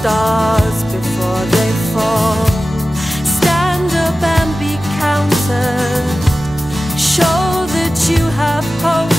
stars before they fall. Stand up and be counted. Show that you have hope.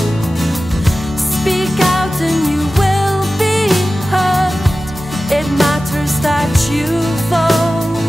Speak out and you will be heard. It matters that you vote.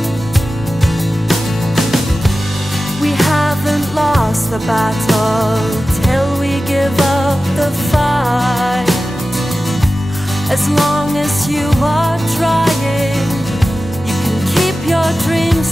We haven't lost the battle.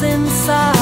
inside.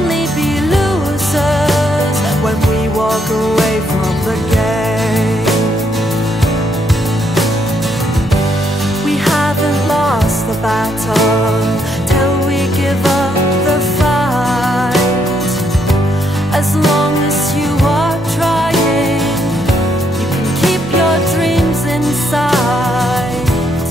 only be losers when we walk away from the game.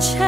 child.